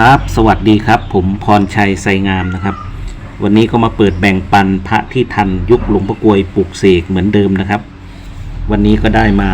ครับ สวัสดีครับ ผมพรชัยไซงามนะครับ วันนี้ก็มาเปิดแบ่งปันพระที่ทันยุคหลวงพ่อกวยปลูกเสกเหมือนเดิมนะครับ วันนี้ก็ได้มา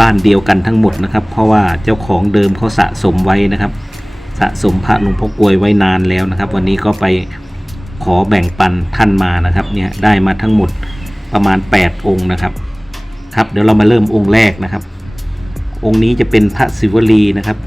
บ้านเดียวกันทั้งหมดนะครับ เพราะว่าเจ้าของเดิมเขาสะสมไว้นะครับ สะสมพระหลวงพ่อกวยไว้นานแล้วนะครับ วันนี้ก็ไปขอแบ่งปันท่านมานะครับเนี่ยได้มาทั้งหมดประมาณ 8 องค์นะครับ ครับเดี๋ยวเรามาเริ่มองค์แรกนะครับ องค์นี้จะเป็นพระศิวลีนะครับ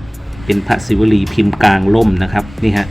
เป็นพระศิวลีพิมพ์กลางล่มนะครับนี่ฮะ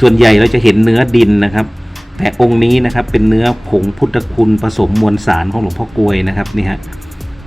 ส่วนใหญ่เราจะเห็นเนื้อดินนะครับ แต่องค์นี้นะครับเป็นเนื้อผงพุทธคุณผสมมวลสารของหลวงพ่อกลวยนะครับนี่ฮะ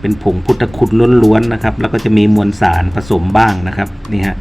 เป็นผงพุทธคุณล้วนๆนะครับ แล้วก็จะมีมวลสารผสมบ้างนะครับนี่ฮะ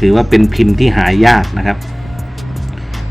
ถือว่าเป็นพิมพ์ที่หายากนะครับ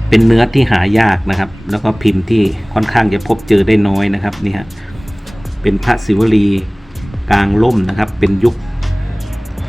เป็นเนื้อที่หายากนะครับ แล้วก็พิมพ์ที่ค่อนข้างจะพบเจอได้น้อยนะครับนี่ฮะเป็นพระศิวลีกลางล่มนะครับ เป็นยุค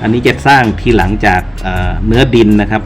อันนี้จะสร้างที่หลังจากเอ่อเนื้อดินนะครับ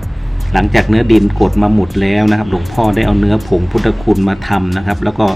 หลังจากเนื้อดินกดมาหมดแล้วนะครับ หลวงพ่อได้เอาเนื้อผงพุทธคุณมาทำนะครับ แล้วก็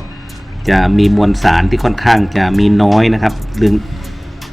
จะมีมวลสารที่ค่อนข้างจะมีน้อยนะครับดึง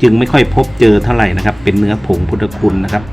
จึงไม่ค่อยพบเจอเท่าไหร่นะครับ เป็นเนื้อผงพุทธคุณนะครับ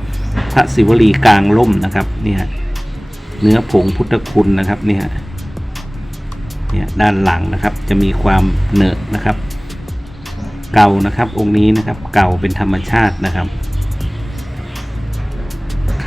พระศิวลีกลางล่มนะครับนี่ฮะเนื้อผงพุทธคุณนะครับนี่ฮะเนี่ยด้านหลังนะครับจะมีความเหนอะนะครับ เก่านะครับองค์นี้นะครับเก่าเป็นธรรมชาตินะครับ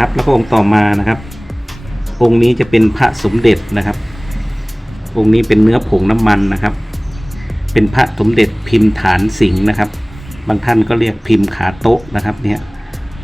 ครับ แล้วก็องค์ต่อมานะครับ องค์นี้จะเป็นพระสมเด็จนะครับ องค์นี้เป็นเนื้อผงน้ำมันนะครับ เป็นพระสมเด็จพิมพ์ฐานสิงห์นะครับ บางท่านก็เรียกพิมพ์ขาโต๊ะนะครับเนี่ย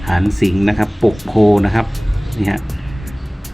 ฐานสิงห์นะครับ ปกโพนะครับนี่ฮะ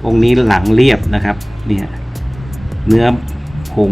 องค์นี้หลังเรียบนะครับเนี่ยเนื้อผง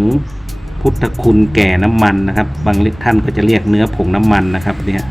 พุทธคุณแก่น้ำมันนะครับ บางท่านก็จะเรียกเนื้อผงน้ำมันนะครับเนี่ย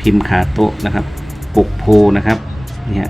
พิมพ์ขาโต๊ะนะครับปกโพนะครับเนี่ย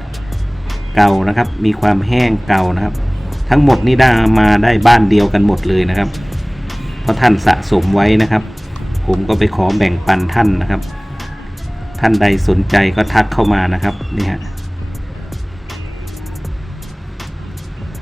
เก่านะครับ มีความแห้งเก่านะครับ ทั้งหมดนี่ได้มาได้บ้านเดียวกันหมดเลยนะครับ เพราะท่านสะสมไว้นะครับ ผมก็ไปขอแบ่งปันท่านนะครับ ท่านใดสนใจก็ทักเข้ามานะครับนี่ฮะ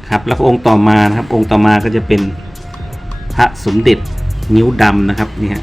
ครับแล้วองค์ต่อมานะครับ องค์ต่อมาก็จะเป็นพระสมเด็จนิ้วดำนะครับนี่ฮะ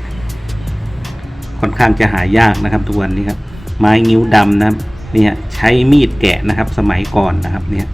ค่อนข้างจะหายากนะครับทุกวันนี้ครับ ไม้นิ้วดำนะครับ เนี่ยใช้มีดแกะนะครับสมัยก่อนนะครับเนี่ย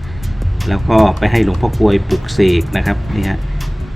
แล้วก็ไปให้หลวงพ่อกลวยปลุกเสกนะครับนี่ฮะ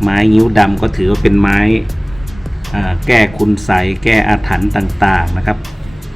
ไม้งิ้วดำก็ถือว่าเป็นไม้แก้คุณใสแก้อาถรรพ์ต่างๆนะครับ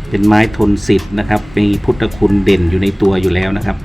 เป็นไม้ทนสิทธิ์นะครับมีพุทธคุณเด่นอยู่ในตัวอยู่แล้วนะครับ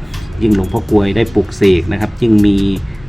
ยิ่งหลวงพ่อกลวยได้ปลุกเสกนะครับ ยิ่งมี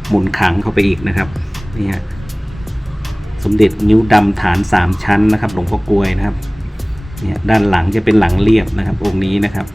หมุนขังเข้าไปอีกนะครับนี่ฮะสมเด็จนิ้วดำฐานสามชั้นนะครับ หลวงพ่อกลวยนะครับเนี่ยด้านหลังจะเป็นหลังเรียบนะครับองค์นี้นะครับ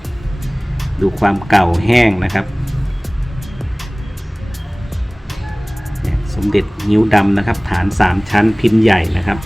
ดูความเก่าแห้งนะครับสมเด็จนิ้วดำนะครับ ฐานสามชั้นพิมพ์ใหญ่นะครับ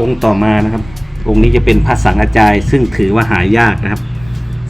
องค์ต่อมานะครับ องค์นี้จะเป็นพระสังฆจายซึ่งถือว่าหายากนะครับ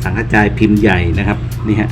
สังฆจายพิมพ์ใหญ่นะครับนี่ฮะ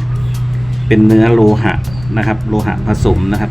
เป็นเนื้อโลหะนะครับ โลหะผสมนะครับ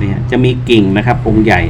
นี่ฮะจะมีกิ่งนะครับองค์ใหญ่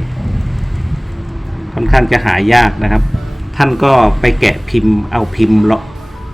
ค่อนข้างจะหายากนะครับ ท่านก็ไปแกะพิมพ์เอาพิมพ์เลาะ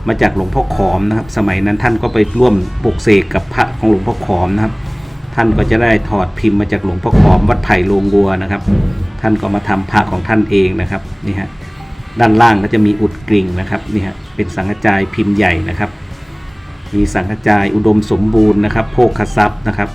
มาจากหลวงพ่อขอมนะครับ สมัยนั้นท่านก็ไปร่วมปลุกเสกกับพระของหลวงพ่อขอมนะครับ ท่านก็จะได้ถอดพิมพ์มาจากหลวงพ่อขอมวัดไผ่โลงวัวนะครับ ท่านก็มาทำพระของท่านเองนะครับนี่ฮะด้านล่างก็จะมีอุดกริ่งนะครับนี่ฮะเป็นสังฆจายพิมพ์ใหญ่นะครับ มีสังฆจายอุดมสมบูรณ์นะครับโภคทรัพย์นะครับ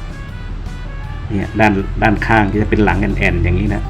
เนี่ยด้านด้านข้างก็จะเป็นหลังแอนๆอย่างนี้นะ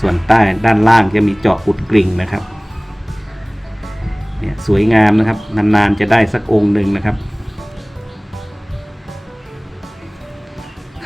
ส่วนใต้ด้านล่างจะมีเจาะอุดกริ่งนะครับ เนี่ยสวยงามนะครับ นานๆจะได้สักองค์หนึ่งนะครับ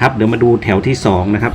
ครับเดี๋ยวมาดูแถวที่สองนะครับ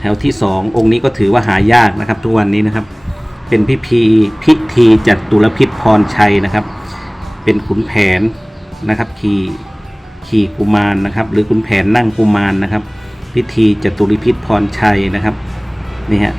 แถวที่สององค์นี้ก็ถือว่าหายากนะครับ ทุกวันนี้นะครับ เป็นพิพีพิธีจัตุรพิษพรชัยนะครับ เป็นขุนแผนนะครับ ขี่ขี่กุมารนะครับ หรือขุนแผนนั่งกุมารนะครับ พิธีจตุรพิษพรชัยนะครับนี่ฮะ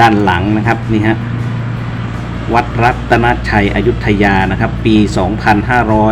ด้านหลังนะครับนี่ฮะ วัดรัตนชัยอยุธยานะครับ ปี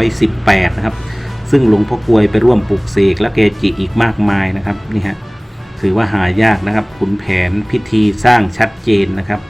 2518 นะครับ ซึ่งหลวงพ่อกลวยไปร่วมปลุกเสกและเกจิอีกมากมายนะครับนี่ฮะถือว่าหายากนะครับขุนแผนพิธีสร้างชัดเจนนะครับ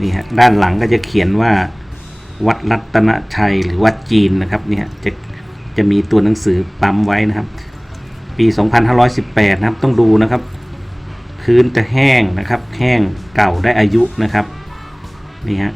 นี่ฮะด้านหลังก็จะเขียนว่าวัดรัตนชัยหรือวัดจีนนะครับนี่ฮะจะจะมีตัวหนังสือปั๊มไว้นะครับ ปี 2518 นะครับต้องดูนะครับ พื้นจะแห้งนะครับ แห้งเก่าได้อายุนะครับ นี่ฮะ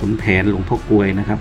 ขุนแผนหลวงพ่อกลวยนะครับ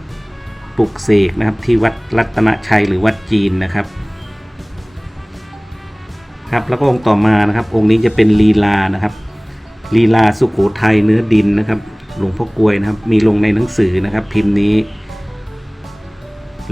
ปลุกเสกนะครับที่วัดรัตนชัยหรือวัดจีนนะครับ ครับแล้วก็องค์ต่อมานะครับ องค์นี้จะเป็นลีลานะครับลีลาสุโขทัยเนื้อดินนะครับ หลวงพ่อกลวยนะครับ มีลงในหนังสือนะครับ พิมพ์นี้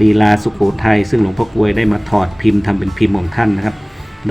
ลีลาสุโขทัยซึ่งหลวงพ่อกลวยได้มาถอดพิมพ์ทำเป็นพิมพ์ของท่านนะครับ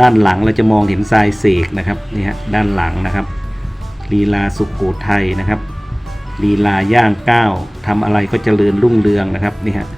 ด้านหลังเราจะมองเห็นทรายเสกนะครับนี่ฮะด้านหลังนะครับลีลาสุโขทัยนะครับ ลีลาย่างก้าวทำอะไรก็เจริญรุ่งเรืองนะครับนี่ฮะ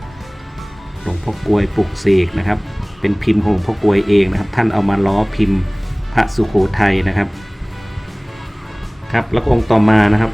หลวงพ่อกลวยปลุกเสกนะครับ เป็นพิมพ์ของหลวงพ่อกลวยเองนะครับ ท่านเอามาล้อพิมพ์พระสุโขทัยนะครับ ครับแล้วองค์ต่อมานะครับ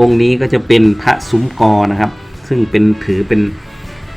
องค์นี้ก็จะเป็นพระซุ้มกอนะครับ ซึ่งเป็นถือเป็น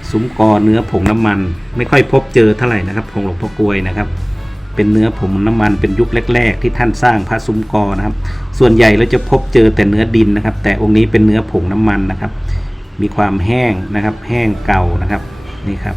ซุ้มกอเนื้อผงน้ำมัน ไม่ค่อยพบเจอเท่าไหร่นะครับของหลวงพ่อกลวยนะครับ เป็นเนื้อผงน้ำมันเป็นยุคแรก ๆ ที่ท่านสร้างพระซุ้มกอนะครับ ส่วนใหญ่เราจะพบเจอแต่เนื้อดินนะครับ แต่องค์นี้เป็นเนื้อผงน้ำมันนะครับ มีความแห้งนะครับ แห้งเก่านะครับนี่ครับ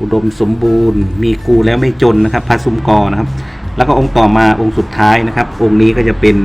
อุดมสมบูรณ์ มีกูแล้วไม่จนนะครับพระซุ้มกอนะครับ แล้วก็องค์ต่อมาองค์สุดท้ายนะครับ องค์นี้ก็จะเป็น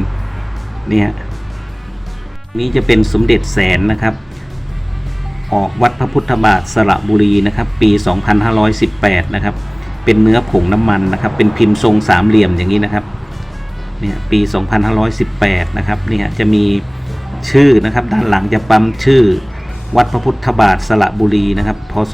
เนี่ยนี้จะเป็นสมเด็จแสนนะครับ ออกวัดพระพุทธบาทสระบุรีนะครับ ปี 2518 นะครับ เป็นเนื้อผงน้ำมันนะครับ เป็นพิมพ์ทรงสามเหลี่ยมอย่างนี้นะครับเนี่ยปี 2518 นะครับเนี่ยจะมีชื่อนะครับ ด้านหลังจะปั๊มชื่อ วัดพระพุทธบาทสระบุรีนะครับพศ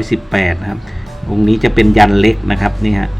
2518 นะครับองค์นี้จะเป็นยันเล็กนะครับนี่ฮะ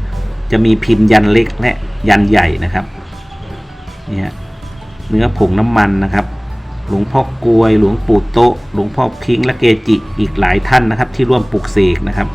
จะมีพิมพ์ยันเล็กและยันใหญ่นะครับเนี่ยเนื้อผงน้ำมันนะครับ หลวงพ่อกลวย หลวงปู่โตหลวงพ่อพิงและเกจิอีกหลายท่านนะครับ ที่ร่วมปลุกเสกนะครับ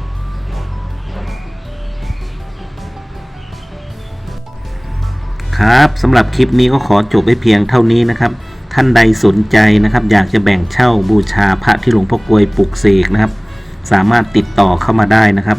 ครับสำหรับคลิปนี้ก็ขอจบไว้เพียงเท่านี้นะครับ ท่านใดสนใจนะครับ อยากจะแบ่งเช่าบูชาพระที่หลวงพ่อกลวยปลุกเสกนะครับ สามารถติดต่อเข้ามาได้นะครับ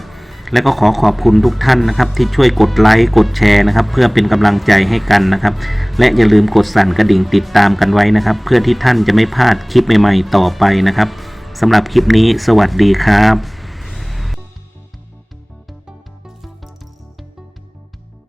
และก็ขอขอบคุณทุกท่านนะครับ ที่ช่วยกดไลค์กดแชร์นะครับ เพื่อเป็นกำลังใจให้กันนะครับ และอย่าลืมกดสั่นกระดิ่งติดตามกันไว้นะครับ เพื่อที่ท่านจะไม่พลาดคลิปใหม่ ๆ ต่อไปนะครับสำหรับคลิปนี้ สวัสดีครับ